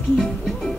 getting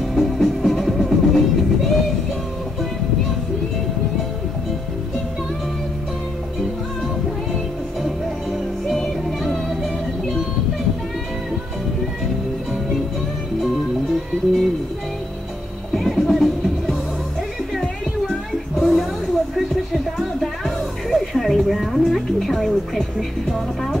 tell you what Christmas is all about?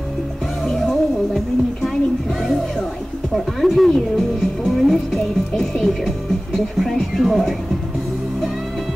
Behold, I bring you tidings of great joy. For unto you is born this day a Savior, Jesus Christ the Lord.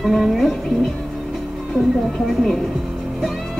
And on earth peace, good will toward men.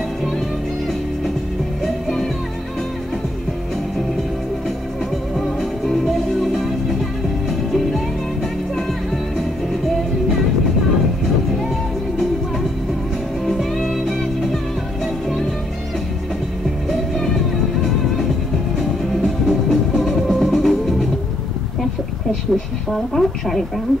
Christmas is all about, Charlie Brown.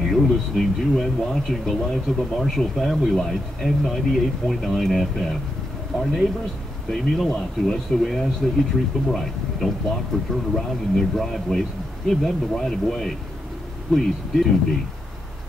You're listening to and watching the lights of the Marshall Family Lights and 98.9 FM. Our neighbors, they mean a lot to us, so we ask that you treat them right. Don't block or turn around in their driveways. Give them the right of way. Please do be.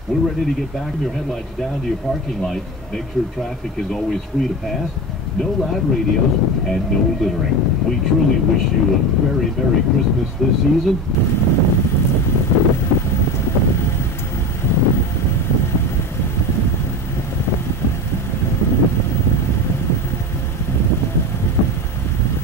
We're ready to get back your headlights down to your parking lights. Make sure traffic is always free to pass. No loud radios and no littering. We truly wish you a very Merry Christmas this season.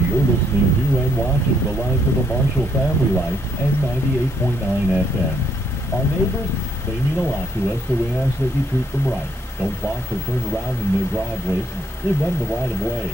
You're listening to and watching the life of the Marshall Family Lights and 98.9 FM. Our neighbors, they mean a lot to us, so we ask that you treat them right. Don't block or turn around in their driveways. Give them the right of way.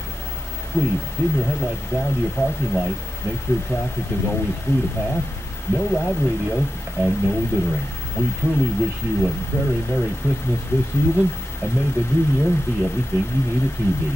Please, dim your headlights down to your parking lights. Make sure traffic is always free to pass. No loud radios and no littering. We truly wish you a very Merry Christmas this season, and may the new year be everything you need it to be.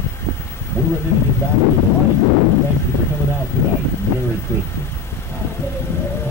We're ready to get back to the light. Thank you for coming out tonight. Merry Christmas.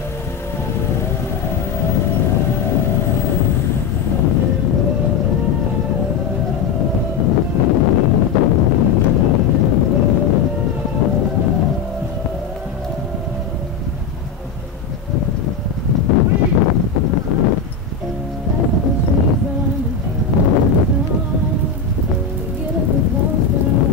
Make